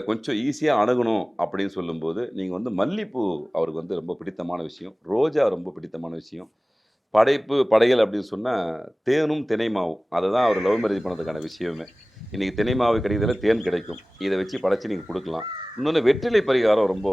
கொஞ்சம் ஈஸியாக அணுகணும் அப்படின்னு சொல்லும்போது நீங்கள் வந்து மல்லிப்பூ அவருக்கு வந்து ரொம்ப பிடித்தமான விஷயம் ரோஜா ரொம்ப பிடித்தமான விஷயம் படைப்பு படையல் அப்படின்னு சொன்னால் தேனும் தினைமாவும். அதை தான் அவர் லவ் மேரேஜ் பண்ணதுக்கான விஷயமே. இன்றைக்கி தினை மாவு கிடைக்கிறதுல தேன் கிடைக்கும். இதை வச்சு படைச்சி நீங்கள் கொடுக்கலாம். இன்னொன்று வெற்றிலை பரிகாரம் ரொம்ப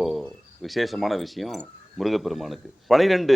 விசேஷமான விஷயம் முருகப்பெருமானுக்கு. பனிரெண்டு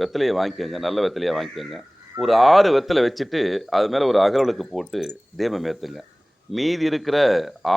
வெத்தலையை வாங்கிக்கோங்க நல்ல வெத்தலையை வாங்கிக்கோங்க. ஒரு ஆறு வெத்தலை வச்சுட்டு அது மேலே ஒரு அகரவலுக்கு போட்டு தீபம் ஏற்றுங்க மீதி இருக்கிற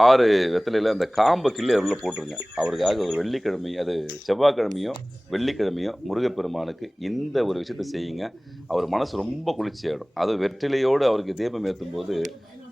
ஆறு வெத்தலையில் அந்த காம்பை கிள்ளி அது உள்ள போட்டுருங்க. அவருக்காக ஒரு வெள்ளிக்கிழமை அது செவ்வாய்க்கிழமையோ வெள்ளிக்கிழமையோ முருகப்பெருமானுக்கு இந்த ஒரு விஷயத்தை செய்யுங்க. அவர் மனசு ரொம்ப குளிர்ச்சி ஆகிடும் அது வெற்றிலையோடு அவருக்கு தீபம் ஏற்றும் போது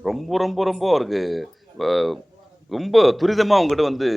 ரொம்ப ரொம்ப ரொம்ப அவருக்கு ரொம்ப துரிதமாக அவங்ககிட்ட வந்து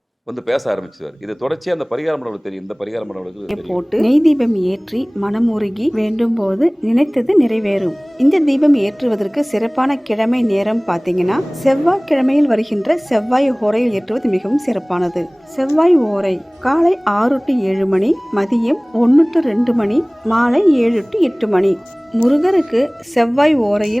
வந்து பேச ஆரம்பிச்சுவார் இது தொடர்ச்சியாக அந்த பரிகாரம் பண்ணவங்களுக்கு தெரியும். இந்த பண்ணவங்களுக்கு தெரியும். போட்டு நெய் தீபம் ஏற்றி மனமுருகி வேண்டும் போது நினைத்தது நிறைவேறும். இந்த தீபம் ஏற்றுவதற்கு சிறப்பான கிழமை நேரம் பார்த்தீங்கன்னா செவ்வாய் கிழமையில் வருகின்ற செவ்வாய் ஓரையில் ஏற்றுவது மிகவும் சிறப்பானது. செவ்வாய் ஓரை காலை ஆறு டு ஏழு மணி மதியம் ஒன்று டு ரெண்டு மணி மாலை ஏழு டு எட்டு மணி. முருகருக்கு செவ்வாய் ஓரையில்